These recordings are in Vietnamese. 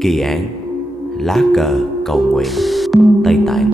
Kỳ án Lá cờ cầu nguyện Tây Tạng.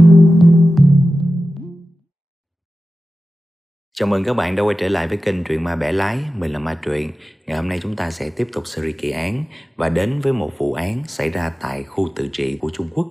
Chào mừng các bạn đã quay trở lại với kênh Truyện Ma Bẻ Lái Mình là Ma Truyện. Ngày hôm nay chúng ta sẽ tiếp tục series kỳ án Và đến với một vụ án xảy ra tại khu tự trị của Trung Quốc.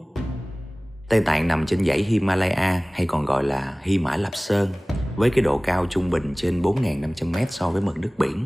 Tây Tạng nằm trên dãy Himalaya hay còn gọi là Hy Mã Lạp Sơn với cái độ cao trung bình trên 4.500m so với mực nước biển,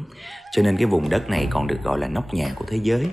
cho nên cái vùng đất này còn được gọi là nóc nhà của thế giới.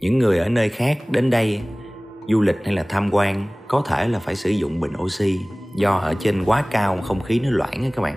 Những người ở nơi khác đến đây du lịch hay là tham quan có thể là phải sử dụng bình oxy do ở trên quá cao không khí nó loãng á các bạn.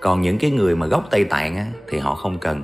Còn những cái người mà gốc Tây Tạng á, thì họ không cần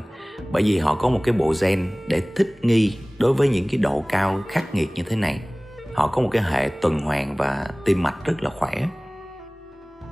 bởi vì họ có một cái bộ gen để thích nghi đối với những cái độ cao khắc nghiệt như thế này. Họ có một cái hệ tuần hoàn và tim mạch rất là khỏe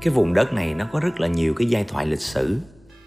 cái vùng đất này nó có rất là nhiều cái giai thoại lịch sử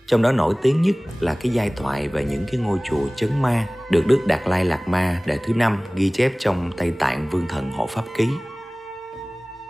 trong đó nổi tiếng nhất là cái giai thoại về những cái ngôi chùa chấn ma được Đức Đạt Lai Lạt Ma đời thứ năm ghi chép trong Tây Tạng Vương Thần Hộ Pháp Ký.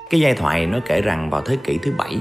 Cái giai thoại nó kể rằng vào thế kỷ thứ bảy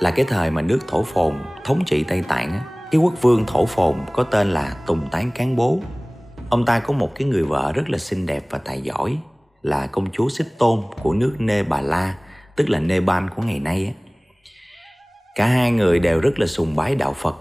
là cái thời mà nước Thổ Phồn thống trị Tây Tạng cái quốc vương Thổ Phồn có tên là Tùng Tán Cán Bố. Ông ta có một cái người vợ rất là xinh đẹp và tài giỏi là công chúa Xích Tôn của nước Nê Bà La, tức là Nepal của ngày nay á Cả hai người đều rất là sùng bái đạo Phật.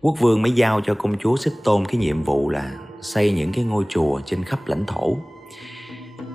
Quốc vương mới giao cho công chúa Xích Tôn cái nhiệm vụ là xây những cái ngôi chùa trên khắp lãnh thổ.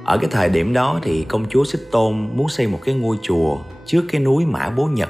Ở cái thời điểm đó thì công chúa Xích Tôn muốn xây một cái ngôi chùa trước cái núi Mã Bố Nhật.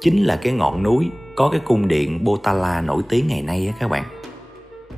Chính là cái ngọn núi có cái cung điện Botala nổi tiếng ngày nay á các bạn.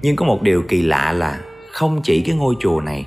Nhưng có một điều kỳ lạ là không chỉ cái ngôi chùa này,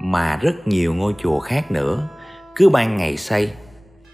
mà rất nhiều ngôi chùa khác nữa cứ ban ngày xây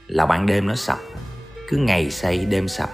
là ban đêm nó sập cứ ngày xây đêm sập.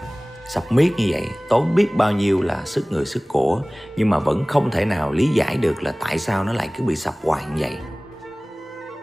Sập miết như vậy, tốn biết bao nhiêu là sức người, sức của. Nhưng mà vẫn không thể nào lý giải được là tại sao nó lại cứ bị sập hoài như vậy.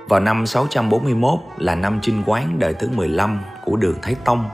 Vào năm 641 là năm trinh quán đời thứ 15 của đường Thái Tông.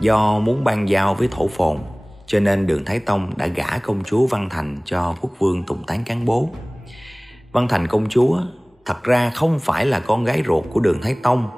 Do muốn ban giao với thổ phồn, cho nên đường Thái Tông đã gả công chúa Văn Thành cho quốc vương Tùng Tán Cán Bố. Văn Thành công chúa, thật ra không phải là con gái ruột của đường Thái Tông,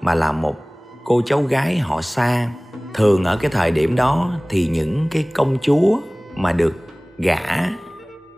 mà là một cô cháu gái họ xa thường ở cái thời điểm đó thì những cái công chúa mà được gả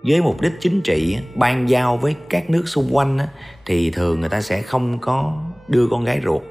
với mục đích chính trị, ban giao với các nước xung quanh thì thường người ta sẽ không có đưa con gái ruột,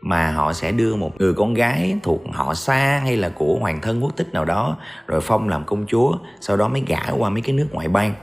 mà họ sẽ đưa một người con gái thuộc họ xa hay là của hoàng thân quốc tích nào đó, rồi phong làm công chúa, sau đó mới gả qua mấy cái nước ngoại bang.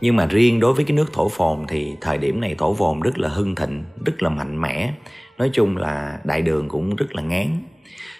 Nhưng mà riêng đối với cái nước thổ phồn thì thời điểm này thổ phồn rất là hưng thịnh, rất là mạnh mẽ nói chung là đại đường cũng rất là ngán.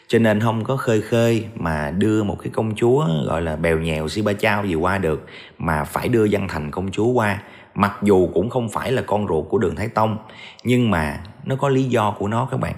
Cho nên không có khơi khơi mà đưa một cái công chúa, gọi là bèo nhèo si ba chao gì qua được, mà phải đưa văn thành công chúa qua. Mặc dù cũng không phải là con ruột của đường thái tông, nhưng mà nó có lý do của nó các bạn.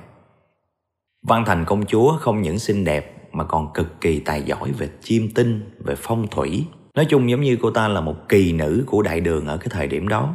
Văn thành công chúa không những xinh đẹp, mà còn cực kỳ tài giỏi về chiêm tinh, về phong thủy. Nói chung giống như cô ta là một kỳ nữ của đại đường ở cái thời điểm đó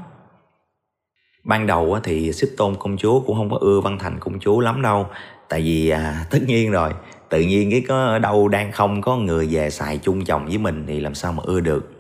ban đầu thì xích tôn công chúa cũng không có ưa văn thành công chúa lắm đâu. Tại vì à, tất nhiên rồi tự nhiên cái có ở đâu đang không có người về xài chung chồng với mình thì làm sao mà ưa được.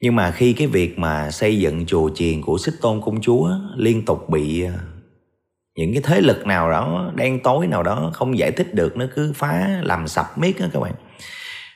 Nhưng mà khi cái việc mà xây dựng chùa chiền của xích tôn công chúa liên tục bị à, những cái thế lực nào đó đen tối nào đó không giải thích được nó cứ phá làm sập miết đó các bạn.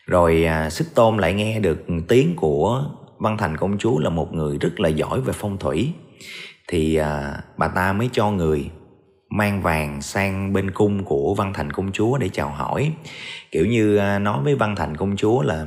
Rồi à, xích tôn lại nghe được tiếng của văn thành công chúa là một người rất là giỏi về phong thủy thì à, bà ta mới cho người mang vàng sang bên cung của văn thành công chúa để chào hỏi. Kiểu như à, nói với văn thành công chúa là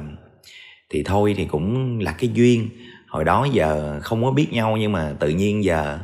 thì thôi thì cũng là cái duyên. Hồi đó giờ không có biết nhau nhưng mà tự nhiên giờ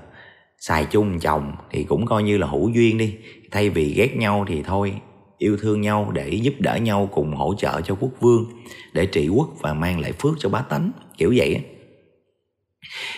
xài chung chồng thì cũng coi như là hữu duyên đi. Thay vì ghét nhau thì thôi yêu thương nhau để giúp đỡ nhau cùng hỗ trợ cho quốc vương để trị quốc và mang lại phước cho bá tánh. Kiểu vậy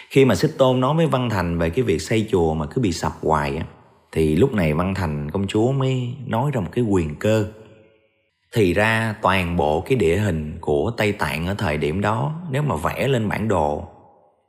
khi mà xích tôn nói với văn thành về cái việc xây chùa mà cứ bị sập hoài á, thì lúc này văn thành, công chúa mới nói ra một cái quyền cơ. Thì ra toàn bộ cái địa hình của tây tạng ở thời điểm đó, nếu mà vẽ lên bản đồ,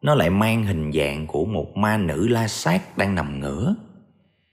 nó lại mang hình dạng của một ma nữ la sát đang nằm ngửa.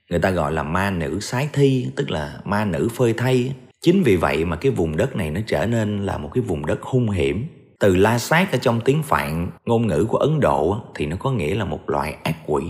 Người ta gọi là ma nữ sái thi, tức là ma nữ phơi thay chính vì vậy mà cái vùng đất này nó trở nên là một cái vùng đất hung hiểm từ la sát ở trong tiếng phạn, ngôn ngữ của ấn độ thì nó có nghĩa là một loại ác quỷ.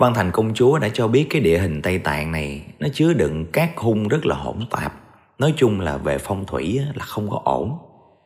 Văn thành công chúa đã cho biết cái địa hình tây tạng này, nó chứa đựng các hung rất là hỗn tạp. Nói chung là về phong thủy là không có ổn.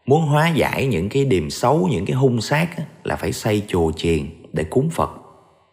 Muốn hóa giải những cái điềm xấu, những cái hung sát là phải xây chùa chiền để cúng phật.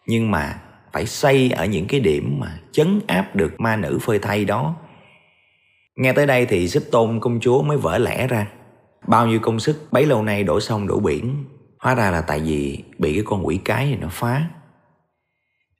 Nhưng mà phải xây ở những cái điểm mà chấn áp được ma nữ phơi thay đó. Nghe tới đây thì xích tôn công chúa mới vỡ lẽ ra bao nhiêu công sức bấy lâu nay đổ sông đổ biển. Hóa ra là tại vì bị cái con quỷ cái này nó phá.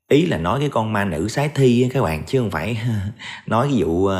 Ý là nói cái con ma nữ sái thi các bạn chứ không phải nói cái vụ uh,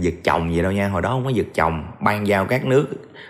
giật chồng gì đâu nha. Hồi đó không có giật chồng ban giao các nước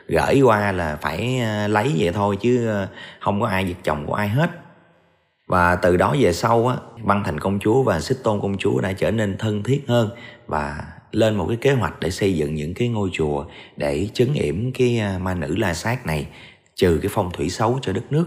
gửi qua là phải uh, lấy vậy thôi chứ uh, không có ai giật chồng của ai hết. Và từ đó về sau á văn thành công chúa và xích tôn công chúa đã trở nên thân thiết hơn và lên một cái kế hoạch để xây dựng những cái ngôi chùa để chấn yểm cái à, ma nữ la sát này trừ cái phong thủy xấu cho đất nước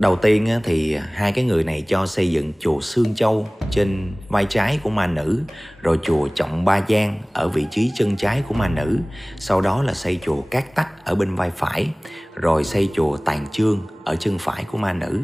Đầu tiên thì hai cái người này cho xây dựng chùa Sương Châu trên vai trái của ma nữ, rồi chùa Trọng Ba Giang ở vị trí chân trái của ma nữ, sau đó là xây chùa Cát Tách ở bên vai phải, rồi xây chùa Tàn Chương ở chân phải của ma nữ.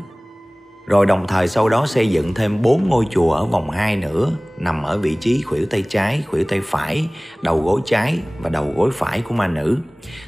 Rồi đồng thời sau đó xây dựng thêm bốn ngôi chùa ở vòng hai nữa, nằm ở vị trí khuỷu tay trái, khuỷu tay phải, đầu gối trái và đầu gối phải của ma nữ.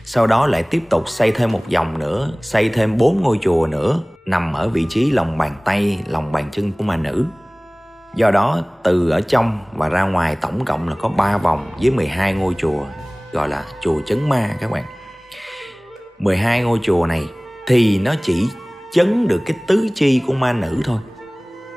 Sau đó lại tiếp tục xây thêm một vòng nữa, xây thêm bốn ngôi chùa nữa, nằm ở vị trí lòng bàn tay, lòng bàn chân của ma nữ. Do đó, từ ở trong và ra ngoài tổng cộng là có 3 vòng với 12 ngôi chùa, gọi là chùa chấn ma các bạn. 12 ngôi chùa này thì nó chỉ chấn được cái tứ chi của ma nữ thôi.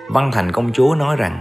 Văn Thành công chúa nói rằng,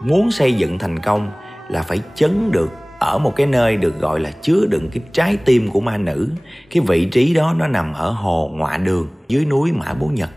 muốn xây dựng thành công là phải chấn được ở một cái nơi được gọi là chứa đựng cái trái tim của ma nữ. Cái vị trí đó nó nằm ở hồ Ngoại Đường, dưới núi Mã Bố Nhật.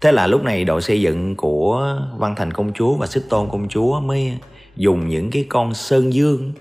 Thế là lúc này đội xây dựng của Văn Thành công chúa và Xích Tôn công chúa mới dùng những cái con sơn dương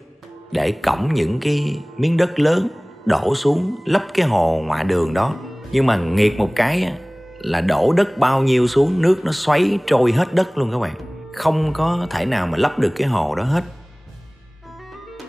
để cõng những cái miếng đất lớn đổ xuống lấp cái hồ ngoại đường đó. Nhưng mà nghiệt một cái là đổ đất bao nhiêu xuống nước nó xoáy trôi hết đất luôn các bạn. Không có thể nào mà lấp được cái hồ đó hết.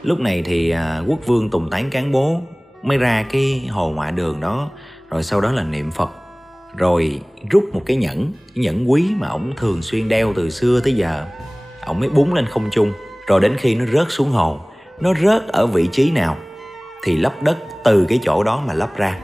Lúc này thì à, quốc vương Tùng Tán Cán Bố mới ra cái hồ ngoại đường đó rồi sau đó là niệm Phật rồi rút một cái nhẫn cái nhẫn quý mà ổng thường xuyên đeo từ xưa tới giờ ổng mới búng lên không trung rồi đến khi nó rớt xuống hồ nó rớt ở vị trí nào thì lấp đất từ cái chỗ đó mà lấp ra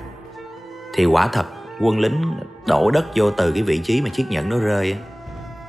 thì quả thật, quân lính đổ đất vô từ cái vị trí mà chiếc nhẫn nó rơi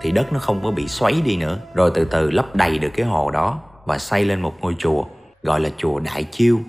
thì đất nó không có bị xoáy đi nữa. Rồi từ từ lấp đầy được cái hồ đó và xây lên một ngôi chùa, gọi là chùa đại chiêu.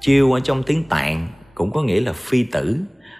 Chiêu ở trong tiếng tạng cũng có nghĩa là phi tử.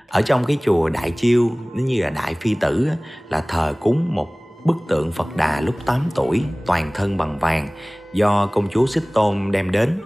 Ở trong cái chùa đại chiêu nếu như là đại phi tử là thờ cúng một bức tượng phật đà lúc 8 tuổi, toàn thân bằng vàng, do công chúa xích tôn đem đến.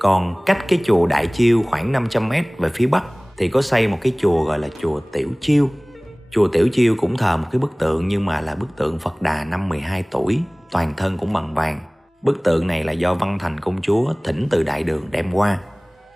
Còn cách cái chùa đại chiêu khoảng 500 mét về phía bắc thì có xây một cái chùa gọi là chùa tiểu chiêu. Chùa tiểu chiêu cũng thờ một cái bức tượng nhưng mà là bức tượng phật đà năm 12 tuổi, toàn thân cũng bằng vàng. Bức tượng này là do văn thành công chúa thỉnh từ đại đường đem qua.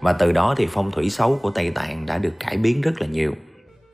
Và từ đó thì phong thủy xấu của Tây Tạng đã được cải biến rất là nhiều.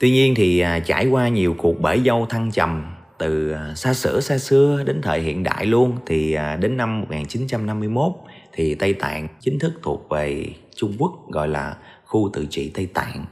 Tuy nhiên thì à, trải qua nhiều cuộc bể dâu thăng trầm, từ à, xa xưa xa xưa đến thời hiện đại luôn, thì à, đến năm 1951 thì Tây Tạng chính thức thuộc về Trung Quốc, gọi là khu tự trị Tây Tạng.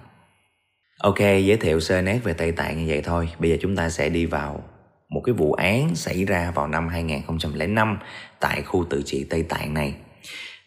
Ok, giới thiệu sơ nét về Tây Tạng như vậy thôi. Bây giờ chúng ta sẽ đi vào một cái vụ án xảy ra vào năm 2005 tại khu tự trị Tây Tạng này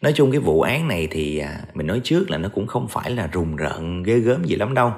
nói chung cái vụ án này thì à, mình nói trước là nó cũng không phải là rùng rợn ghê gớm gì lắm đâu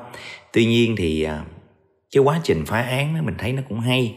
tuy nhiên thì à, cái quá trình phá án mình thấy nó cũng hay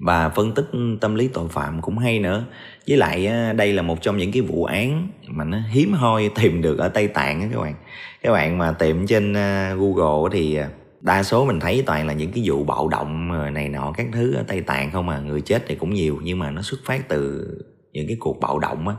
và phân tích tâm lý tội phạm cũng hay nữa. Với lại đây là một trong những cái vụ án mà nó hiếm hoi tìm được ở tây tạng các bạn. Các bạn mà tìm trên google thì à, đa số mình thấy toàn là những cái vụ bạo động này nọ các thứ ở tây tạng không à. Người chết thì cũng nhiều nhưng mà nó xuất phát từ những cái cuộc bạo động á.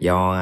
Do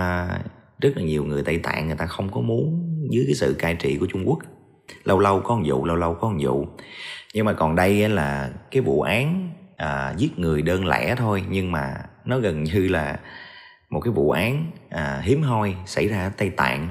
rất là nhiều người Tây Tạng người ta không có muốn dưới cái sự cai trị của Trung Quốc. Lâu lâu có một vụ, lâu lâu có một vụ. Nhưng mà còn đây là cái vụ án à, giết người đơn lẻ thôi nhưng mà nó gần như là một cái vụ án à, hiếm hoi xảy ra ở Tây Tạng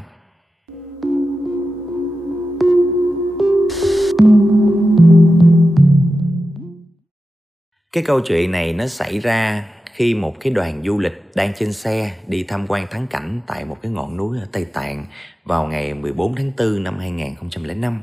cái câu chuyện này nó xảy ra khi một cái đoàn du lịch đang trên xe đi tham quan thắng cảnh tại một cái ngọn núi ở Tây Tạng vào ngày 14 tháng 4 năm 2005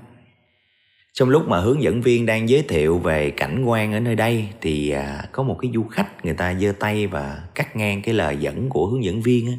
trong lúc mà hướng dẫn viên đang giới thiệu về cảnh quan ở nơi đây thì à, có một cái du khách người ta giơ tay và cắt ngang cái lời dẫn của hướng dẫn viên á.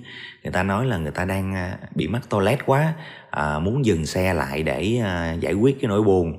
người ta nói là người ta đang à, bị mắc toilet quá à, muốn dừng xe lại để à, giải quyết cái nỗi buồn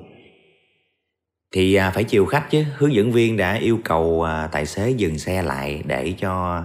thì à, phải chiều khách chứ hướng dẫn viên đã yêu cầu à, tài xế dừng xe lại để cho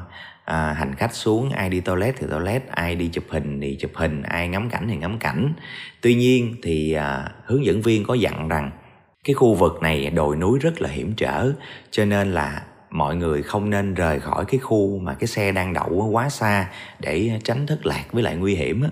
à, hành khách xuống ai đi toilet thì toilet ai đi chụp hình thì chụp hình ai ngắm cảnh thì ngắm cảnh. Tuy nhiên thì à, hướng dẫn viên có dặn rằng cái khu vực này đồi núi rất là hiểm trở cho nên là mọi người không nên rời khỏi cái khu mà cái xe đang đậu quá xa để tránh thất lạc với lại nguy hiểm á.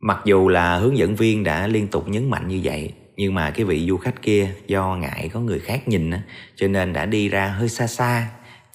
Mặc dù là hướng dẫn viên đã liên tục nhấn mạnh như vậy nhưng mà cái vị du khách kia do ngại có người khác nhìn á cho nên đã đi ra hơi xa xa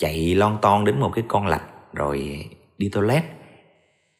chạy lon ton đến một cái con lạch rồi đi toilet.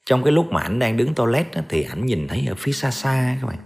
Trong cái lúc mà ảnh đang đứng toilet đó, thì ảnh nhìn thấy ở phía xa xa các bạn.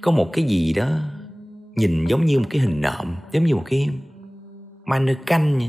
Có một cái gì đó nhìn giống như một cái hình nộm giống như một cái mannequin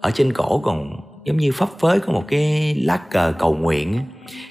ở trên cổ còn giống như phấp phới có một cái lá cờ cầu nguyện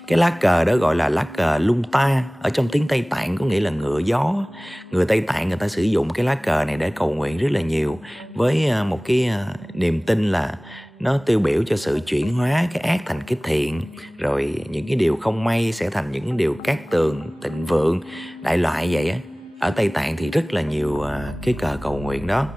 cái lá cờ đó gọi là lá cờ lung ta. Ở trong tiếng tây tạng có nghĩa là ngựa gió. Người tây tạng người ta sử dụng cái lá cờ này để cầu nguyện rất là nhiều với à, một cái à, niềm tin là nó tiêu biểu cho sự chuyển hóa cái ác thành cái thiện. Rồi những cái điều không may sẽ thành những điều cát tường, tịnh vượng, đại loại vậy á. Ở tây tạng thì rất là nhiều à, cái cờ cầu nguyện đó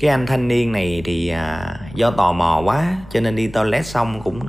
cái anh thanh niên này thì à, do tò mò quá cho nên đi toilet xong cũng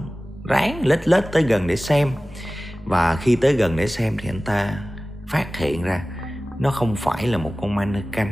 ráng lết lết tới gần để xem. Và khi tới gần để xem thì anh ta phát hiện ra nó không phải là một con mannequin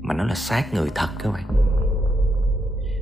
mà nó là xác người thật các bạn.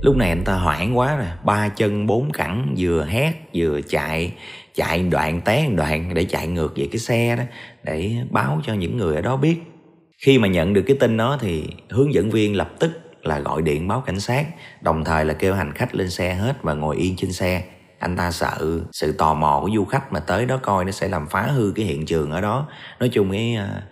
Lúc này anh ta hoảng quá rồi ba chân bốn cẳng vừa hét vừa chạy chạy đoạn té đoạn để chạy ngược về cái xe đó để báo cho những người ở đó biết khi mà nhận được cái tin đó thì hướng dẫn viên lập tức là gọi điện báo cảnh sát đồng thời là kêu hành khách lên xe hết và ngồi yên trên xe. Anh ta sợ sự tò mò của du khách mà tới đó coi nó sẽ làm phá hư cái hiện trường ở đó. Nói chung cái uh,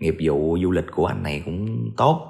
nghiệp vụ du lịch của anh này cũng tốt.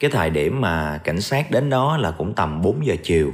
Cái thời điểm mà cảnh sát đến đó là cũng tầm 4 giờ chiều.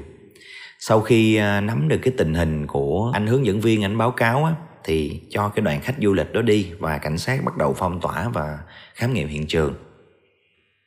Sau khi uh, nắm được cái tình hình của anh hướng dẫn viên anh báo cáo á thì cho cái đoàn khách du lịch đó đi và cảnh sát bắt đầu phong tỏa và khám nghiệm hiện trường.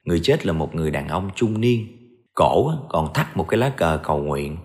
Người chết là một người đàn ông trung niên, cổ còn thắt một cái lá cờ cầu nguyện.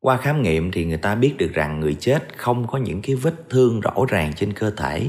Qua khám nghiệm thì người ta biết được rằng người chết không có những cái vết thương rõ ràng trên cơ thể.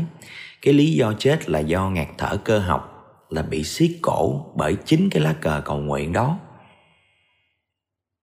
Cái lý do chết là do ngạt thở cơ học, là bị siết cổ bởi chính cái lá cờ cầu nguyện đó.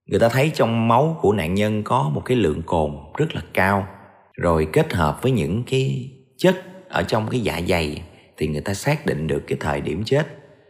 Người ta thấy trong máu của nạn nhân có một cái lượng cồn rất là cao rồi kết hợp với những cái chất ở trong cái dạ dày thì người ta xác định được cái thời điểm chết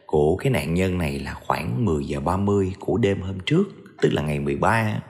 của cái nạn nhân này là khoảng 10 giờ 30 của đêm hôm trước, tức là ngày 13.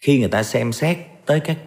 Khi người ta xem xét tới các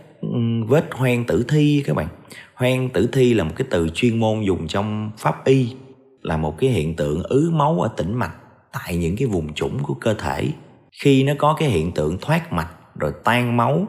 vết hoen tử thi các bạn. Hoen tử thi là một cái từ chuyên môn dùng trong pháp y là một cái hiện tượng ứ máu ở tĩnh mạch tại những cái vùng trũng của cơ thể. Khi nó có cái hiện tượng thoát mạch rồi tan máu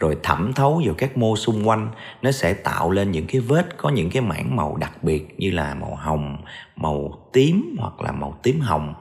rồi thẩm thấu vào các mô xung quanh, nó sẽ tạo lên những cái vết có những cái mảng màu đặc biệt như là màu hồng, màu tím hoặc là màu tím hồng.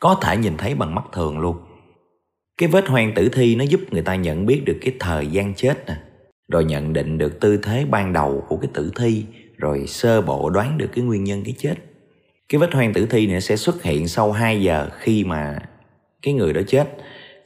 Có thể nhìn thấy bằng mắt thường luôn. Cái vết hoen tử thi nó giúp người ta nhận biết được cái thời gian chết nè, rồi nhận định được tư thế ban đầu của cái tử thi, rồi sơ bộ đoán được cái nguyên nhân cái chết. Cái vết hoen tử thi này sẽ xuất hiện sau 2 giờ khi mà cái người đó chết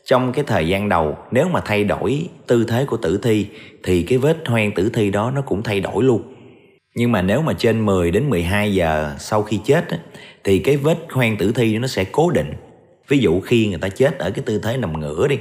trong cái thời gian đầu, nếu mà thay đổi tư thế của tử thi, thì cái vết hoen tử thi đó nó cũng thay đổi luôn. Nhưng mà nếu mà trên 10 đến 12 giờ sau khi chết thì cái vết hoen tử thi nó sẽ cố định. Ví dụ khi người ta chết ở cái tư thế nằm ngửa đi,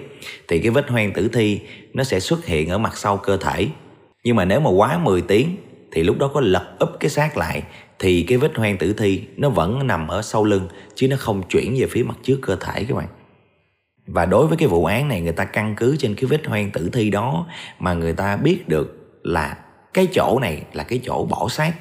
thì cái vết hoen tử thi nó sẽ xuất hiện ở mặt sau cơ thể. Nhưng mà nếu mà quá 10 tiếng, thì lúc đó có lật úp cái xác lại, thì cái vết hoen tử thi nó vẫn nằm ở sau lưng, chứ nó không chuyển về phía mặt trước cơ thể các bạn và đối với cái vụ án này, người ta căn cứ trên cái vết hoen tử thi đó mà người ta biết được là cái chỗ này là cái chỗ bỏ xác.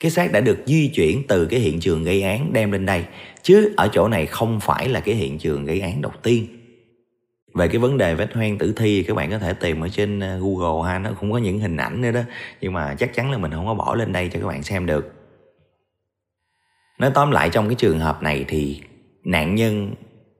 Cái xác đã được di chuyển từ cái hiện trường gây án đem lên đây, chứ ở chỗ này không phải là cái hiện trường gây án đầu tiên. Về cái vấn đề vết hoen tử thi, các bạn có thể tìm ở trên ờ, Google ha, nó cũng có những hình ảnh nữa đó. Nhưng mà chắc chắn là mình không có bỏ lên đây cho các bạn xem được. Nói tóm lại trong cái trường hợp này thì nạn nhân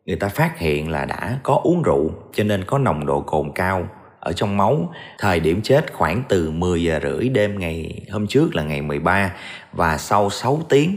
người ta phát hiện là đã có uống rượu cho nên có nồng độ cồn cao ở trong máu. Thời điểm chết khoảng từ 10 giờ rưỡi đêm ngày hôm trước là ngày 13 và sau 6 tiếng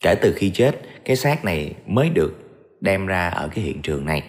kể từ khi chết, cái xác này mới được đem ra ở cái hiện trường này.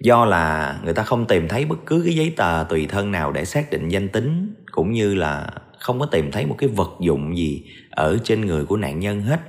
Do là người ta không tìm thấy bất cứ cái giấy tờ tùy thân nào để xác định danh tính cũng như là không có tìm thấy một cái vật dụng gì ở trên người của nạn nhân hết.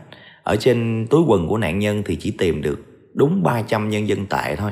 Ở trên túi quần của nạn nhân thì chỉ tìm được đúng 300 nhân dân tệ thôi.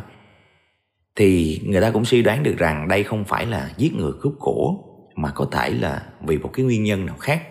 Thì người ta cũng suy đoán được rằng đây không phải là giết người cướp của mà có thể là vì một cái nguyên nhân nào khác.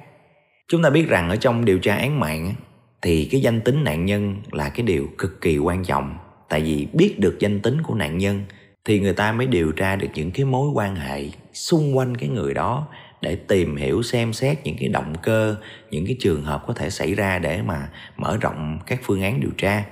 Chúng ta biết rằng ở trong điều tra án mạng thì cái danh tính nạn nhân là cái điều cực kỳ quan trọng tại vì biết được danh tính của nạn nhân thì người ta mới điều tra được những cái mối quan hệ xung quanh cái người đó để tìm hiểu, xem xét những cái động cơ, những cái trường hợp có thể xảy ra để mà mở rộng các phương án điều tra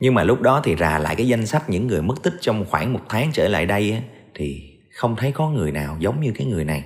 nhưng mà lúc đó thì rà lại cái danh sách những người mất tích trong khoảng một tháng trở lại đây thì không thấy có người nào giống như cái người này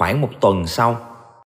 khoảng một tuần sau,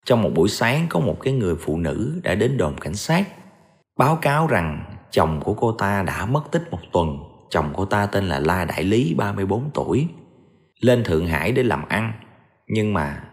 trong một buổi sáng có một cái người phụ nữ đã đến đồn cảnh sát, báo cáo rằng chồng của cô ta đã mất tích một tuần. Chồng cô ta tên là La Đại Lý 34 tuổi. Lên Thượng Hải để làm ăn. Nhưng mà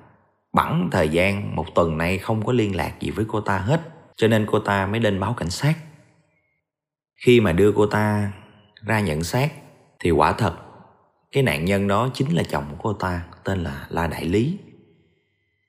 bẵng thời gian một tuần nay không có liên lạc gì với cô ta hết. Cho nên cô ta mới lên báo cảnh sát. Khi mà đưa cô ta ra nhận xác thì quả thật, cái nạn nhân đó chính là chồng của cô ta, tên là La Đại Lý.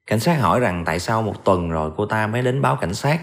Cảnh sát hỏi rằng tại sao một tuần rồi cô ta mới đến báo cảnh sát?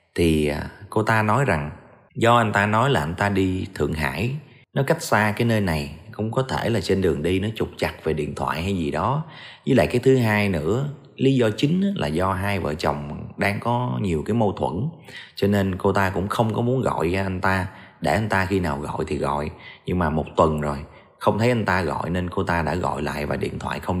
Thì à, cô ta nói rằng do anh ta nói là anh ta đi Thượng Hải. Nó cách xa cái nơi này, cũng có thể là trên đường đi nó trục chặt về điện thoại hay gì đó. Với lại cái thứ hai nữa lý do chính là do hai vợ chồng đang có nhiều cái mâu thuẫn. Cho nên cô ta cũng không có muốn gọi anh ta. Để anh ta khi nào gọi thì gọi. Nhưng mà một tuần rồi, không thấy anh ta gọi nên cô ta đã gọi lại và điện thoại không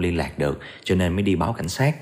liên lạc được. Cho nên mới đi báo cảnh sát.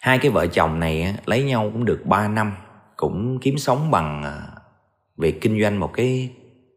Hai cái vợ chồng này lấy nhau cũng được 3 năm. Cũng kiếm sống bằng à, việc kinh doanh một cái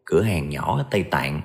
cửa hàng nhỏ ở Tây Tạng.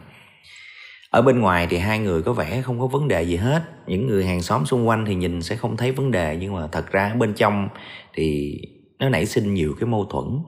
Ở bên ngoài thì hai người có vẻ không có vấn đề gì hết. Những người hàng xóm xung quanh thì nhìn sẽ không thấy vấn đề nhưng mà thật ra ở bên trong thì nó nảy sinh nhiều cái mâu thuẫn.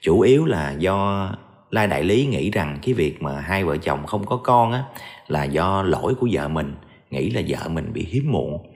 Chủ yếu là do Lai Đại Lý nghĩ rằng cái việc mà hai vợ chồng không có con á là do lỗi của vợ mình, nghĩ là vợ mình bị hiếm muộn.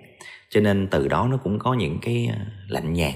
Cho nên từ đó nó cũng có những cái à, lạnh nhạt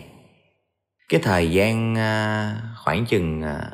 cái thời gian à, khoảng chừng à,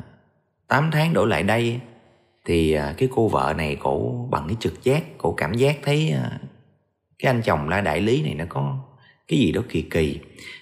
8 tháng đổ lại đây thì à, cái cô vợ này cổ bằng cái trực giác, cổ cảm giác thấy à, cái anh chồng là đại lý này nó có cái gì đó kỳ kỳ.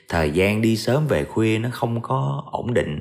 Thời gian đi sớm về khuya nó không có ổn định.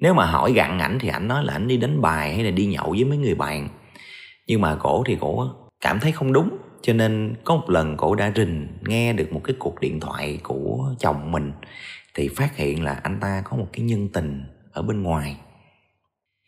Nếu mà hỏi gặn ảnh thì ảnh nói là ảnh đi đánh bài hay là đi nhậu với mấy người bạn. Nhưng mà cổ thì cổ cảm thấy không đúng, cho nên có một lần cổ đã rình nghe được một cái cuộc điện thoại của chồng mình, thì phát hiện là anh ta có một cái nhân tình ở bên ngoài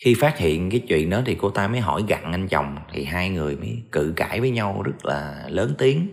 khi phát hiện cái chuyện đó thì cô ta mới hỏi gặn anh chồng, thì hai người mới cự cãi với nhau rất là lớn tiếng.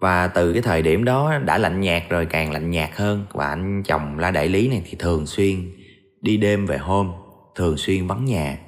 Và từ cái thời điểm đó đã lạnh nhạt rồi, càng lạnh nhạt hơn. Và anh chồng la đại lý này thì thường xuyên đi đêm về hôm, thường xuyên vắng nhà.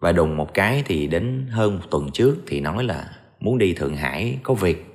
Và đùng một cái thì đến hơn một tuần trước thì nói là muốn đi thượng hải có việc.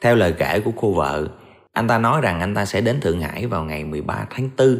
Theo lời kể của cô vợ, anh ta nói rằng anh ta sẽ đến Thượng Hải vào ngày 13 tháng 4.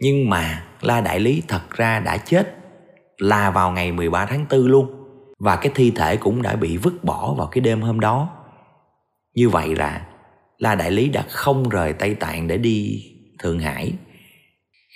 Nhưng mà La Đại Lý thật ra đã chết là vào ngày 13 tháng 4 luôn. Và cái thi thể cũng đã bị vứt bỏ vào cái đêm hôm đó. Như vậy là La Đại Lý đã không rời Tây Tạng để đi Thượng Hải.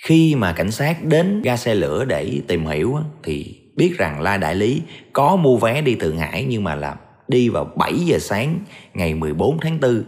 Khi mà cảnh sát đến ga xe lửa để tìm hiểu thì biết rằng La Đại Lý có mua vé đi Thượng Hải, nhưng mà là đi vào 7 giờ sáng ngày 14 tháng 4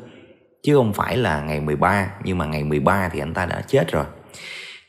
chứ không phải là ngày 13 nhưng mà ngày 13 thì anh ta đã chết rồi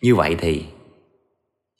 như vậy thì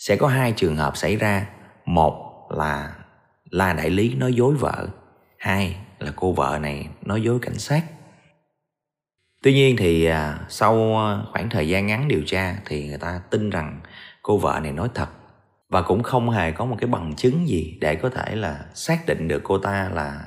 sẽ có hai trường hợp xảy ra. Một là la đại lý nói dối vợ. Hai là cô vợ này nói dối cảnh sát. Tuy nhiên thì à, sau à, khoảng thời gian ngắn điều tra thì người ta tin rằng cô vợ này nói thật. Và cũng không hề có một cái bằng chứng gì để có thể là xác định được cô ta là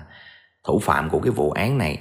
thủ phạm của cái vụ án này.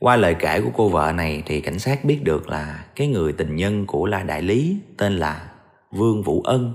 Qua lời kể của cô vợ này thì cảnh sát biết được là cái người tình nhân của La Đại Lý tên là Vương Vũ Ân.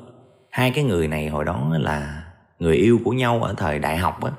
Hai cái người này hồi đó là người yêu của nhau ở thời đại học á.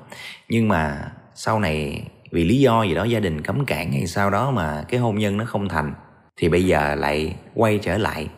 Nhưng mà sau này vì lý do gì đó gia đình cấm cản hay sau đó mà cái hôn nhân nó không thành thì bây giờ lại quay trở lại.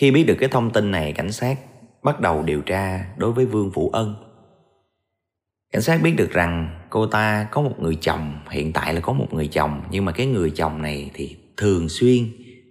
Khi biết được cái thông tin này cảnh sát bắt đầu điều tra đối với Vương Vũ Ân. Cảnh sát biết được rằng cô ta có một người chồng, hiện tại là có một người chồng nhưng mà cái người chồng này thì thường xuyên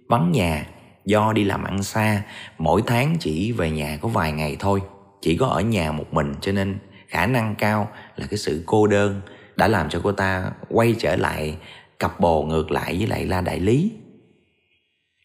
vắng nhà do đi làm ăn xa, mỗi tháng chỉ về nhà có vài ngày thôi, chỉ có ở nhà một mình cho nên khả năng cao là cái sự cô đơn đã làm cho cô ta quay trở lại cặp bồ ngược lại với lại La Đại Lý.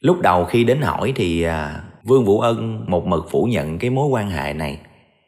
Lúc đầu khi đến hỏi thì à, Vương Vũ Ân một mực phủ nhận cái mối quan hệ này.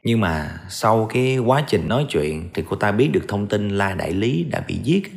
Nhưng mà sau cái quá trình nói chuyện thì cô ta biết được thông tin La Đại Lý đã bị giết.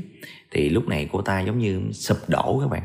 Thì lúc này cô ta giống như sụp đổ các bạn.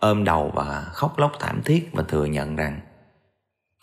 Ôm đầu và khóc lóc thảm thiết và thừa nhận rằng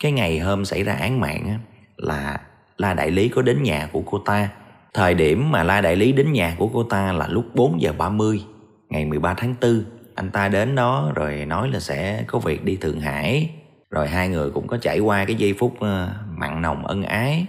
cái ngày hôm xảy ra án mạng là La Đại Lý có đến nhà của cô ta. Thời điểm mà La Đại Lý đến nhà của cô ta là lúc 4 giờ 30 ngày 13 tháng 4. Anh ta đến đó rồi nói là sẽ có việc đi Thượng Hải. Rồi hai người cũng có trải qua cái giây phút ờ, mặn nồng ân ái.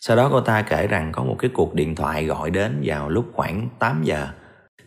Sau đó cô ta kể rằng có một cái cuộc điện thoại gọi đến vào lúc khoảng 8 giờ.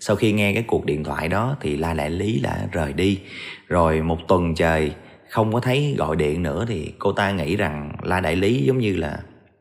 Sau khi nghe cái cuộc điện thoại đó thì La Đại Lý đã rời đi. Rồi một tuần trời không có thấy gọi điện nữa thì cô ta nghĩ rằng La Đại Lý giống như là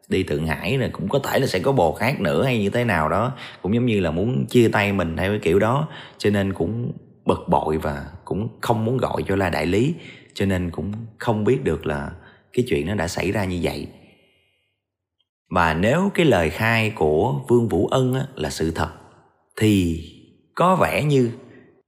đi Thượng Hải này cũng có thể là sẽ có bồ khác nữa hay như thế nào đó. Cũng giống như là muốn chia tay mình theo cái kiểu đó. Cho nên cũng bực bội và cũng không muốn gọi cho La Đại Lý. Cho nên cũng không biết được là cái chuyện nó đã xảy ra như vậy. Và nếu cái lời khai của Vương Vũ Ân á, là sự thật thì có vẻ như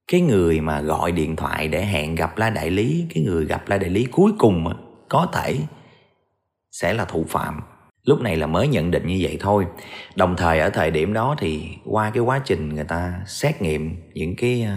cái người mà gọi điện thoại để hẹn gặp La Đại Lý, cái người gặp La Đại Lý cuối cùng có thể sẽ là thủ phạm. Lúc này là mới nhận định như vậy thôi. Đồng thời ở thời điểm đó thì qua cái quá trình người ta xét nghiệm những cái ờ,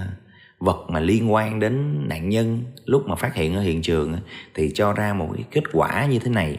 vật mà liên quan đến nạn nhân lúc mà phát hiện ở hiện trường thì cho ra một cái kết quả như thế này.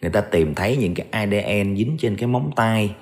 Người ta tìm thấy những cái ADN dính trên cái móng tay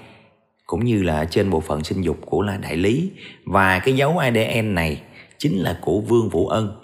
cũng như là trên bộ phận sinh dục của là đại lý và cái dấu ADN này chính là của Vương Vũ Ân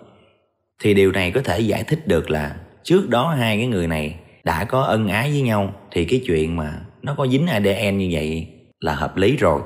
thì điều này có thể giải thích được là trước đó hai cái người này đã có ân ái với nhau, thì cái chuyện mà nó có dính ADN như vậy là hợp lý rồi.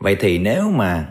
Vậy thì nếu mà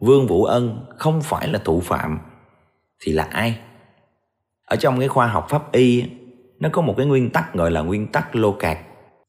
Vương Vũ Ân không phải là thủ phạm, thì là ai? Ở trong cái khoa học pháp y nó có một cái nguyên tắc gọi là nguyên tắc lô cạc.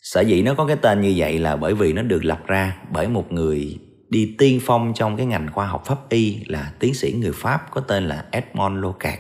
Sở dĩ nó có cái tên như vậy là bởi vì nó được lập ra bởi một người đi tiên phong trong cái ngành khoa học pháp y là tiến sĩ người Pháp có tên là Edmond Locard.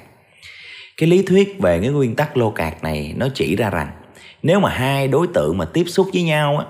Cái lý thuyết về cái nguyên tắc lô này nó chỉ ra rằng nếu mà hai đối tượng mà tiếp xúc với nhau á,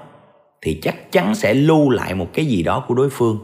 thì chắc chắn sẽ lưu lại một cái gì đó của đối phương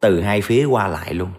từ hai phía qua lại luôn.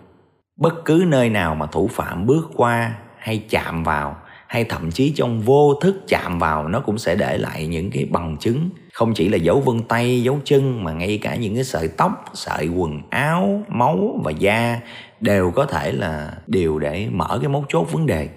Bất cứ nơi nào mà thủ phạm bước qua hay chạm vào hay thậm chí trong vô thức chạm vào, nó cũng sẽ để lại những cái bằng chứng. Không chỉ là dấu vân tay, dấu chân, mà ngay cả những cái sợi tóc, sợi quần áo, máu và da đều có thể là điều để mở cái mấu chốt vấn đề.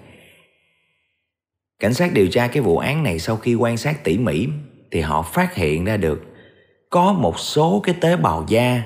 Cảnh sát điều tra cái vụ án này sau khi quan sát tỉ mỉ thì họ phát hiện ra được có một số cái tế bào da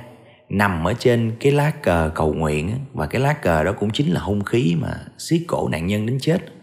nằm ở trên cái lá cờ cầu nguyện và cái lá cờ đó cũng chính là hung khí mà xiết cổ nạn nhân đến chết.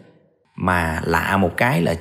Mà lạ một cái là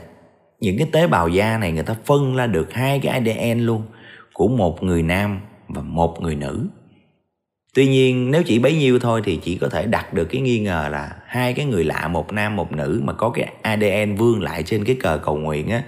những cái tế bào da này người ta phân ra được hai cái ADN luôn, của một người nam và một người nữ. Tuy nhiên, nếu chỉ bấy nhiêu thôi thì chỉ có thể đặt được cái nghi ngờ là hai cái người lạ, một nam, một nữ, mà có cái ADN vương lại trên cái cờ cầu nguyện á,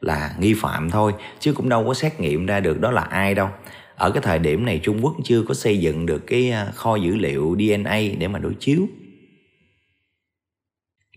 là nghi phạm thôi, chứ cũng đâu có xét nghiệm ra được đó là ai đâu. Ở cái thời điểm này, Trung Quốc chưa có xây dựng được cái à, kho dữ liệu DNA để mà đối chiếu.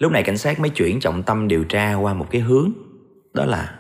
Lúc này cảnh sát mới chuyển trọng tâm điều tra qua một cái hướng, đó là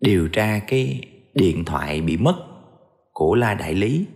điều tra cái điện thoại bị mất của La Đại Lý.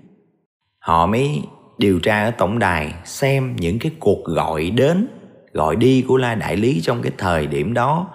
Họ mới điều tra ở tổng đài xem những cái cuộc gọi đến, gọi đi của la đại lý trong cái thời điểm đó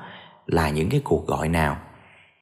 là những cái cuộc gọi nào.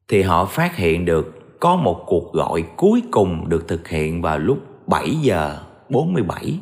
Thì họ phát hiện được có một cuộc gọi cuối cùng được thực hiện vào lúc 7 giờ 47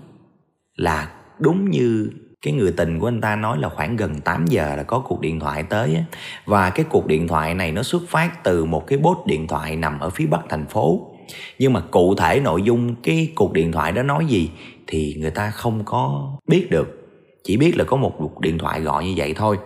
là đúng như cái người tình của anh ta nói là khoảng gần 8 giờ là có cuộc điện thoại tới và cái cuộc điện thoại này nó xuất phát từ một cái bốt điện thoại nằm ở phía bắc thành phố. Nhưng mà cụ thể nội dung cái cuộc điện thoại đó nói gì thì người ta không có biết được. Chỉ biết là có một cuộc điện thoại gọi như vậy thôi.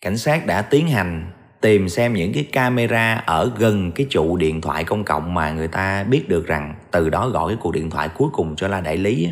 Cảnh sát đã tiến hành tìm xem những cái camera ở gần cái trụ điện thoại công cộng mà người ta biết được rằng từ đó gọi cái cuộc điện thoại cuối cùng cho la đại lý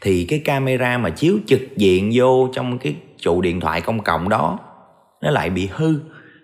thì cái camera mà chiếu trực diện vô trong cái trụ điện thoại công cộng đó, nó lại bị hư.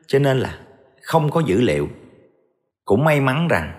Cho nên là không có dữ liệu. Cũng may mắn rằng,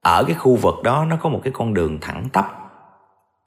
ở cái khu vực đó nó có một cái con đường thẳng tắp.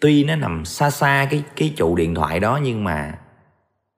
Tuy nó nằm xa xa cái cái trụ điện thoại đó nhưng mà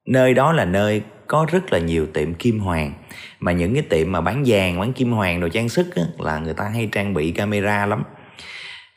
nơi đó là nơi có rất là nhiều tiệm kim hoàng. Mà những cái tiệm mà bán vàng bán kim hoàng đồ trang sức á, là người ta hay trang bị camera lắm.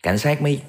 Cảnh sát mới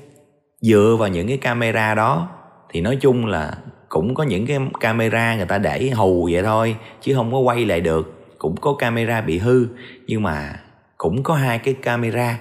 dựa vào những cái camera đó thì nói chung là cũng có những cái camera người ta để hù vậy thôi chứ không có quay lại được. Cũng có camera bị hư nhưng mà cũng có hai cái camera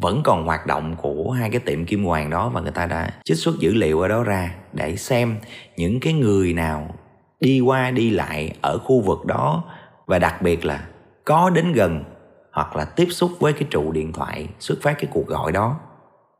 vẫn còn hoạt động của hai cái tiệm kim hoàng đó và người ta đã trích xuất dữ liệu ở đó ra để xem những cái người nào đi qua đi lại ở khu vực đó và đặc biệt là có đến gần hoặc là tiếp xúc với cái trụ điện thoại xuất phát cái cuộc gọi đó.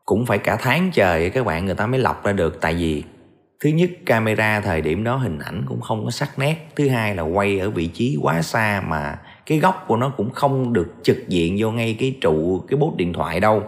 Cũng phải cả tháng trời các bạn người ta mới lọc ra được, tại vì thứ nhất camera thời điểm đó hình ảnh cũng không có sắc nét, thứ hai là quay ở vị trí quá xa mà cái góc của nó cũng không được trực diện vô ngay cái trụ, cái bốt điện thoại đâu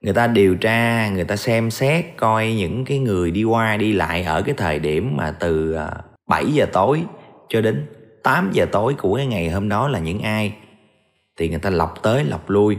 người ta điều tra, người ta xem xét, coi những cái người đi qua đi lại ở cái thời điểm mà từ à, 7 giờ tối cho đến 8 giờ tối của cái ngày hôm đó là những ai. Thì người ta lọc tới lọc lui.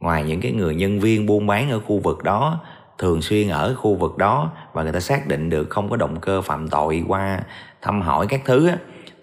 Ngoài những cái người nhân viên buôn bán ở khu vực đó, thường xuyên ở khu vực đó và người ta xác định được không có động cơ phạm tội qua thăm hỏi các thứ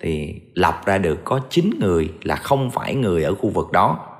thì lọc ra được có 9 người là không phải người ở khu vực đó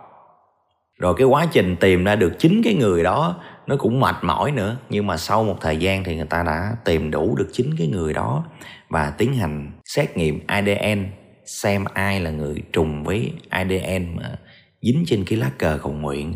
rồi cái quá trình tìm ra được chính cái người đó, nó cũng mệt mỏi nữa. Nhưng mà sau một thời gian thì người ta đã tìm đủ được chính cái người đó và tiến hành xét nghiệm ADN xem ai là người trùng với ADN mà dính trên cái lá cờ cầu nguyện.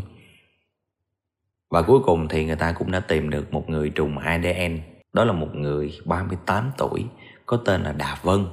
Và cuối cùng thì người ta cũng đã tìm được một người trùng ADN đó là một người 38 tuổi, có tên là Đà Vân.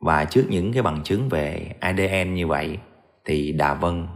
Và trước những cái bằng chứng về ADN như vậy thì Đà Vân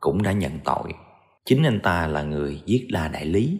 cũng đã nhận tội. Chính anh ta là người giết La Đại Lý.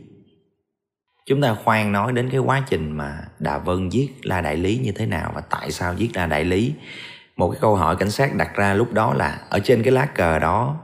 Chúng ta khoan nói đến cái quá trình mà Đà Vân giết La Đại Lý như thế nào và tại sao giết La Đại Lý. Một cái câu hỏi cảnh sát đặt ra lúc đó là ở trên cái lá cờ đó,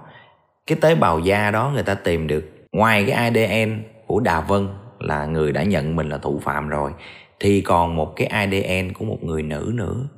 cái tế bào da đó người ta tìm được ngoài cái ADN của Đà Vân là người đã nhận mình là thủ phạm rồi thì còn một cái ADN của một người nữ nữa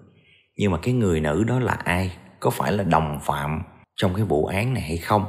nhưng mà cái người nữ đó là ai có phải là đồng phạm trong cái vụ án này hay không.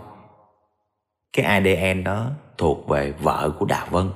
Cái adn đó thuộc về vợ của đà vân.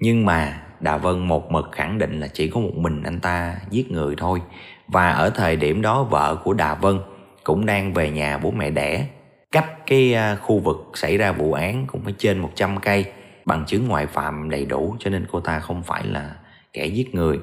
Nhưng mà đà vân một mực khẳng định là chỉ có một mình anh ta giết người thôi. Và ở thời điểm đó vợ của đà vân cũng đang về nhà bố mẹ đẻ. Cách cái à, khu vực xảy ra vụ án cũng phải trên 100 cây, bằng chứng ngoại phạm đầy đủ, cho nên cô ta không phải là kẻ giết người.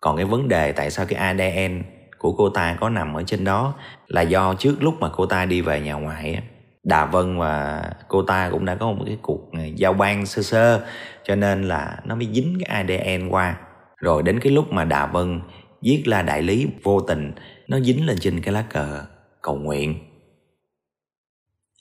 Còn cái vấn đề tại sao cái ADN của cô ta có nằm ở trên đó là do trước lúc mà cô ta đi về nhà ngoại Đà Vân và cô ta cũng đã có một cái cuộc ờ, giao ban sơ sơ, cho nên là nó mới dính cái ADN qua. Rồi đến cái lúc mà Đà Vân giết La Đại Lý vô tình, nó dính lên trên cái lá cờ cầu nguyện.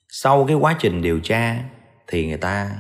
Sau cái quá trình điều tra thì người ta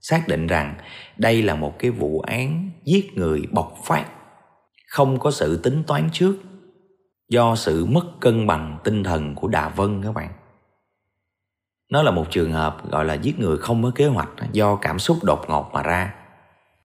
xác định rằng đây là một cái vụ án giết người bộc phát, không có sự tính toán trước do sự mất cân bằng tinh thần của Đà Vân các bạn. Nó là một trường hợp gọi là giết người không có kế hoạch do cảm xúc đột ngột mà ra.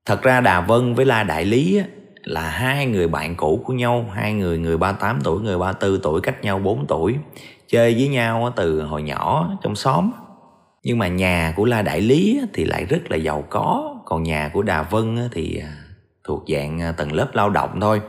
Thật ra Đà Vân với La Đại Lý là hai người bạn cũ của nhau, hai người người 38 tuổi, người 34 tuổi cách nhau 4 tuổi, chơi với nhau từ hồi nhỏ trong xóm. Nhưng mà nhà của La Đại Lý thì lại rất là giàu có, còn nhà của Đà Vân thì à, thuộc dạng à, tầng lớp lao động thôi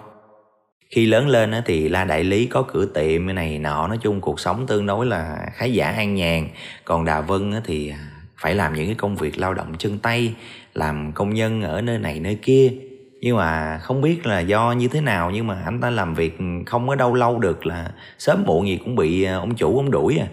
khi lớn lên thì la đại lý có cửa tiệm này nọ nói chung cuộc sống tương đối là khá giả an nhàn. Còn đà vân thì à, phải làm những cái công việc lao động chân tay làm công nhân ở nơi này nơi kia. Nhưng mà không biết là do như thế nào nhưng mà anh ta làm việc không có đâu lâu được là sớm muộn gì cũng bị à, ông chủ ông đuổi à.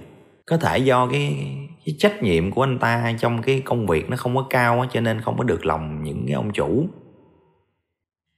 Có thể do cái, cái trách nhiệm của anh ta trong cái công việc nó không có cao cho nên không có được lòng những cái ông chủ.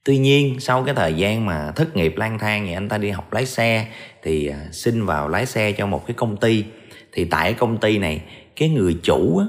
Tuy nhiên sau cái thời gian mà thất nghiệp lang thang thì anh ta đi học lái xe thì à, xin vào lái xe cho một cái công ty. Thì tại cái công ty này cái người chủ á,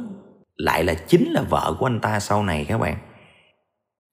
lại là chính là vợ của anh ta sau này các bạn.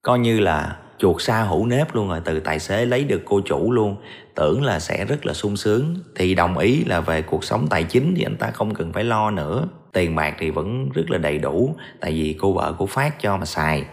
Coi như là chuột xa hữu nếp luôn rồi từ tài xế lấy được cô chủ luôn. Tưởng là sẽ rất là sung sướng. Thì đồng ý là về cuộc sống tài chính thì anh ta không cần phải lo nữa. Tiền bạc thì vẫn rất là đầy đủ tại vì cô vợ của phát cho mà xài.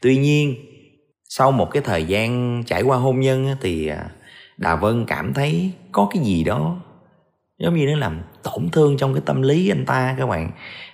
Tuy nhiên sau một cái thời gian trải qua hôn nhân thì à, Đà Vân cảm thấy có cái gì đó giống như nó làm tổn thương trong cái tâm lý anh ta các bạn.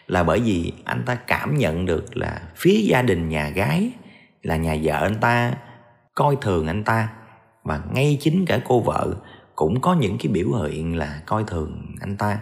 Là bởi vì anh ta cảm nhận được là phía gia đình nhà gái, là nhà vợ anh ta, coi thường anh ta. Và ngay chính cả cô vợ cũng có những cái biểu hiện là coi thường anh ta.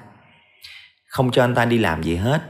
Không cho anh ta đi làm gì hết,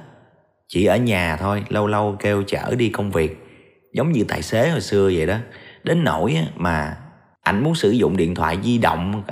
chỉ ở nhà thôi, lâu lâu kêu chở đi công việc giống như tài xế hồi xưa vậy đó. Đến nỗi mà ảnh muốn sử dụng điện thoại di động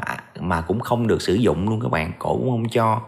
mà cũng không được sử dụng luôn các bạn, cổ cũng không cho.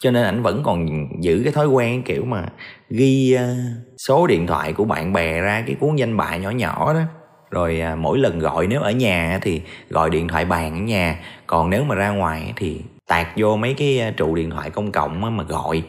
Cho nên ảnh vẫn còn giữ cái thói quen kiểu mà ghi ờ, số điện thoại của bạn bè ra cái cuốn danh bạ nhỏ nhỏ đó. Rồi à, mỗi lần gọi nếu ở nhà thì gọi điện thoại bàn ở nhà, còn nếu mà ra ngoài thì tạt vô mấy cái ờ, trụ điện thoại công cộng mà gọi.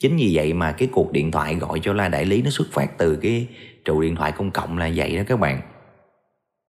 Chính vì vậy mà cái cuộc điện thoại gọi cho la đại lý nó xuất phát từ cái trụ điện thoại công cộng là vậy đó các bạn.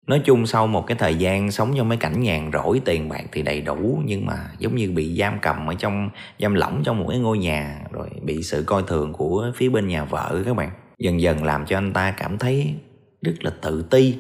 Nói chung sau một cái thời gian sống trong mấy cảnh nhàn rỗi, tiền bạc thì đầy đủ, nhưng mà giống như bị giam cầm ở trong, giam lỏng trong một cái ngôi nhà, rồi bị sự coi thường của phía bên nhà vợ các bạn. Dần dần làm cho anh ta cảm thấy rất là tự ti,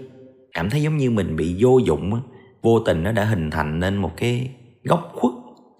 cảm thấy giống như mình bị vô dụng vô tình nó đã hình thành nên một cái góc khuất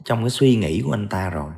trong cái suy nghĩ của anh ta rồi.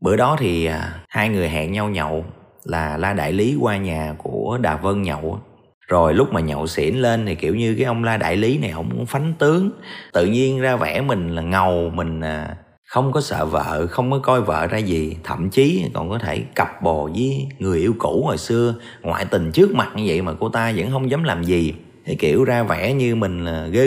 Bữa đó thì à, hai người hẹn nhau nhậu là la đại lý qua nhà của đà vân nhậu rồi lúc mà nhậu xỉn lên thì kiểu như cái ông la đại lý này ông cũng phánh tướng. Tự nhiên ra vẻ mình là ngầu, mình à, không có sợ vợ, không có coi vợ ra gì. Thậm chí còn có thể cặp bồ với người yêu cũ hồi xưa, ngoại tình trước mặt như vậy mà cô ta vẫn không dám làm gì. Cái kiểu ra vẻ như mình là ghê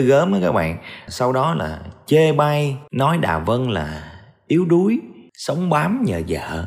gớm á các bạn. Sau đó là chê bai, nói đà vân là yếu đuối, sống bám nhờ vợ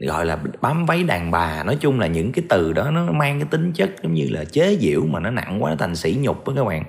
gọi là bám váy đàn bà. Nói chung là những cái từ đó nó mang cái tính chất giống như là chế giễu mà nó nặng quá thành sỉ nhục đó các bạn.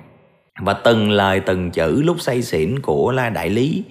Và từng lời từng chữ lúc say xỉn của la đại lý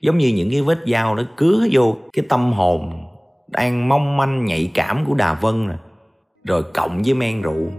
giống như những cái vết dao nó cứa vô cái tâm hồn đang mong manh nhạy cảm của Đà Vân rồi, rồi cộng với men rượu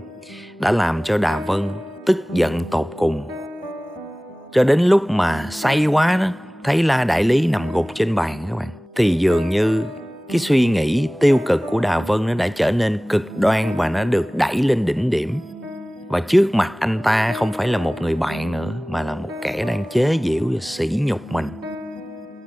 đã làm cho Đà Vân tức giận tột cùng. Cho đến lúc mà say quá đó, thấy La Đại Lý nằm gục trên bàn các bạn, thì dường như cái suy nghĩ tiêu cực của Đào Vân nó đã trở nên cực đoan và nó được đẩy lên đỉnh điểm. Và trước mặt anh ta không phải là một người bạn nữa, mà là một kẻ đang chế giễu và sỉ nhục mình.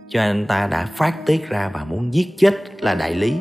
Cho nên anh ta đã phát tiết ra và muốn giết chết là đại lý.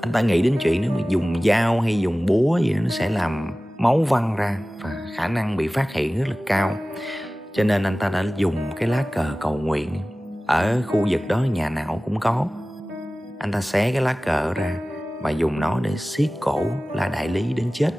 Anh ta nghĩ đến chuyện nếu mà dùng dao hay dùng búa gì đó, nó sẽ làm máu văng ra và khả năng bị phát hiện rất là cao. Cho nên anh ta đã dùng cái lá cờ cầu nguyện. Ở khu vực đó nhà nào cũng có anh ta xé cái lá cờ ra và dùng nó để siết cổ là đại lý đến chết.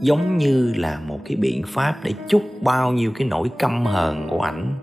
Giống như là một cái biện pháp để chúc bao nhiêu cái nỗi căm hờn của ảnh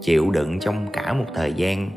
chịu đựng trong cả một thời gian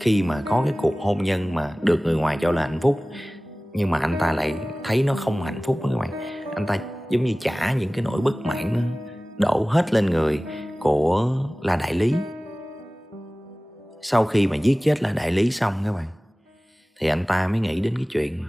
khi mà có cái cuộc hôn nhân mà được người ngoài cho là hạnh phúc. Nhưng mà anh ta lại thấy nó không hạnh phúc đó các bạn. Anh ta giống như trả những cái nỗi bất mãn đó, đổ hết lên người của là đại lý. Sau khi mà giết chết là đại lý xong các bạn thì anh ta mới nghĩ đến cái chuyện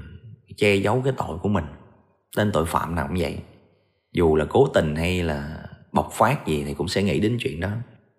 che giấu cái tội của mình. Tên tội phạm nào cũng vậy. Dù là cố tình hay là bộc phát gì thì cũng sẽ nghĩ đến chuyện đó.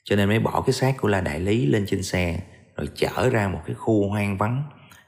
Cho nên mới bỏ cái xác của la đại lý lên trên xe, rồi chở ra một cái khu hoang vắng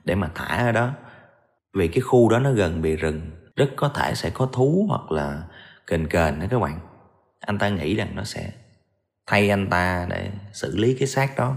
để mà thả ở đó. Vì cái khu đó nó gần bìa rừng, rất có thể sẽ có thú hoặc là kền kền đó các bạn. Anh ta nghĩ rằng nó sẽ thay anh ta để xử lý cái xác đó.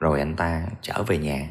Rồi anh ta trở về nhà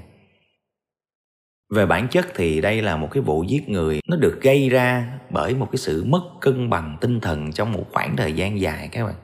về bản chất thì đây là một cái vụ giết người nó được gây ra bởi một cái sự mất cân bằng tinh thần trong một khoảng thời gian dài các bạn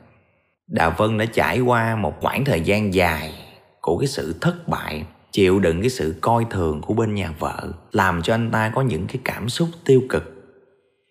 đào Vân đã trải qua một khoảng thời gian dài của cái sự thất bại, chịu đựng cái sự coi thường của bên nhà vợ, làm cho anh ta có những cái cảm xúc tiêu cực.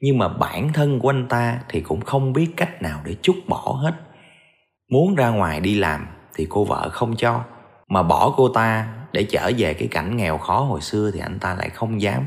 Nhưng mà bản thân của anh ta thì cũng không biết cách nào để chút bỏ hết. Muốn ra ngoài đi làm thì cô vợ không cho, mà bỏ cô ta để trở về cái cảnh nghèo khó hồi xưa thì anh ta lại không dám.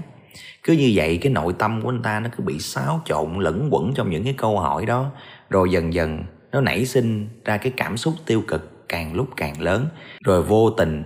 Cứ như vậy cái nội tâm của anh ta nó cứ bị xáo trộn lẫn quẩn trong những cái câu hỏi đó, rồi dần dần nó nảy sinh ra cái cảm xúc tiêu cực càng lúc càng lớn. Rồi vô tình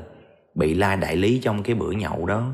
bị la đại lý trong cái bữa nhậu đó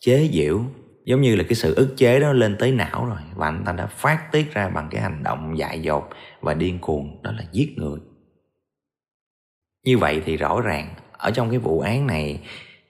chế giễu. Giống như là cái sự ức chế đó lên tới não rồi. Và anh ta đã phát tiết ra bằng cái hành động dại dột và điên cuồng đó là giết người. Như vậy thì rõ ràng ở trong cái vụ án này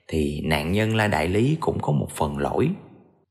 thì nạn nhân la đại lý cũng có một phần lỗi.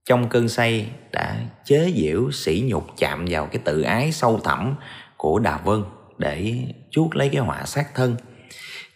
Trong cơn say đã chế giễu, sỉ nhục, chạm vào cái tự ái sâu thẳm của đà vân để chuốt lấy cái họa sát thân.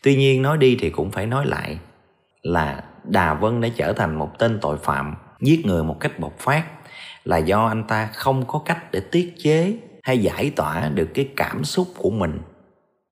Tuy nhiên nói đi thì cũng phải nói lại là đà vân đã trở thành một tên tội phạm, giết người một cách bộc phát, là do anh ta không có cách để tiết chế hay giải tỏa được cái cảm xúc của mình.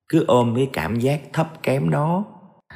Cứ ôm cái cảm giác thấp kém đó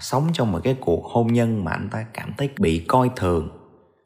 sống trong một cái cuộc hôn nhân mà anh ta cảm thấy bị coi thường,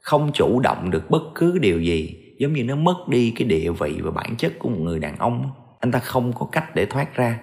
không chủ động được bất cứ điều gì, giống như nó mất đi cái địa vị và bản chất của một người đàn ông. Anh ta không có cách để thoát ra.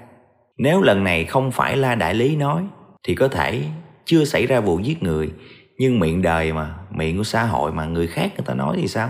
Nếu lần này không phải là đại lý nói, thì có thể chưa xảy ra vụ giết người, nhưng miệng đời mà, miệng của xã hội mà người khác người ta nói thì sao?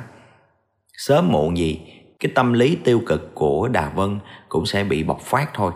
Sớm muộn gì, cái tâm lý tiêu cực của đà vân cũng sẽ bị bộc phát thôi.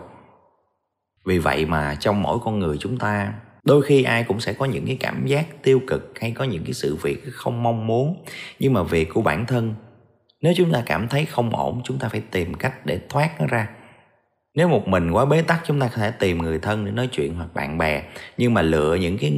Vì vậy mà trong mỗi con người chúng ta đôi khi ai cũng sẽ có những cái cảm giác tiêu cực hay có những cái sự việc không mong muốn. Nhưng mà việc của bản thân nếu chúng ta cảm thấy không ổn chúng ta phải tìm cách để thoát nó ra. Nếu một mình quá bế tắc chúng ta có thể tìm người thân để nói chuyện hoặc bạn bè. Nhưng mà lựa những cái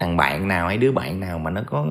thằng bạn nào hay đứa bạn nào mà nó có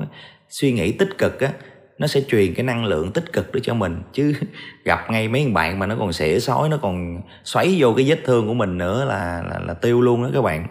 suy nghĩ tích cực á nó sẽ truyền cái năng lượng tích cực đó cho mình. Chứ gặp ngay mấy bạn mà nó còn xỉa sói nó còn xoáy vô cái vết thương của mình nữa là là, là tiêu luôn đó các bạn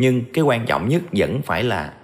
nhưng cái quan trọng nhất vẫn phải là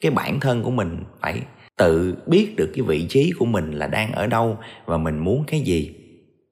cái bản thân của mình phải tự biết được cái vị trí của mình là đang ở đâu và mình muốn cái gì.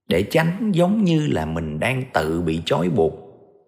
Để tránh giống như là mình đang tự bị trói buộc,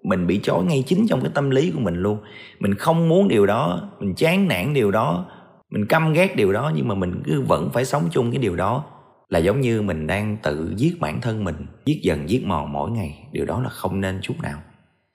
mình bị trói ngay chính trong cái tâm lý của mình luôn. Mình không muốn điều đó, mình chán nản điều đó, mình căm ghét điều đó nhưng mà mình cứ vẫn phải sống chung cái điều đó là giống như mình đang tự giết bản thân mình, giết dần giết mòn mỗi ngày. Điều đó là không nên chút nào.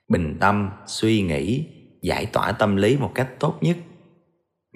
Bình tâm, suy nghĩ giải tỏa tâm lý một cách tốt nhất,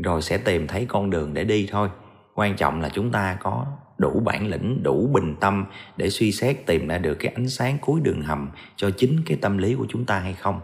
rồi sẽ tìm thấy con đường để đi thôi. Quan trọng là chúng ta có đủ bản lĩnh, đủ bình tâm để suy xét tìm ra được cái ánh sáng cuối đường hầm cho chính cái tâm lý của chúng ta hay không.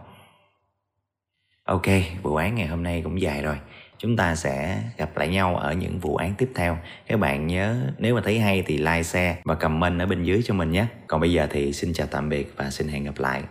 Ok, vụ án ngày hôm nay cũng dài rồi. Chúng ta sẽ gặp lại nhau ở những vụ án tiếp theo. Các bạn nhớ, nếu mà thấy hay thì like, share và comment ở bên dưới cho mình nhé. Còn bây giờ thì xin chào tạm biệt và xin hẹn gặp lại.